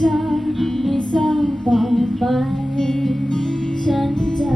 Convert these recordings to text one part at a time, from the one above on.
จะไม่เศร้าต่อไป ฉันจะ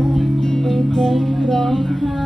ไม่เคยร้องไห้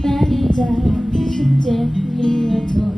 แม้ในใจฉันเจ็บเหลือทน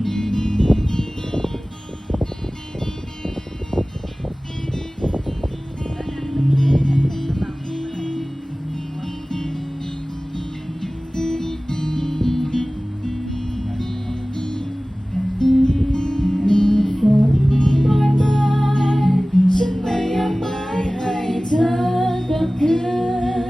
อกลับคื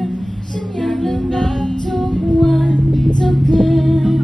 น ฉันอยากลืมรักทุกวันทุกคืน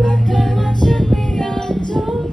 รักเคยว่าฉันไม่อยากจบ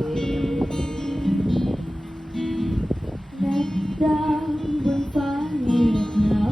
แม้ดาวบนฟ้าเงียบเหงา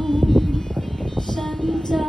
ฉันจะ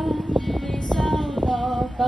ไม่เศร้าต่อไป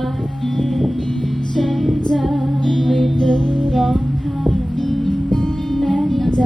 ฉันจะไม่เพ้อร้องไห้แม้ในใจ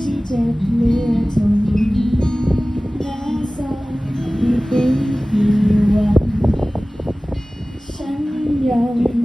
ฉันเจ็บเหลือทน Oh.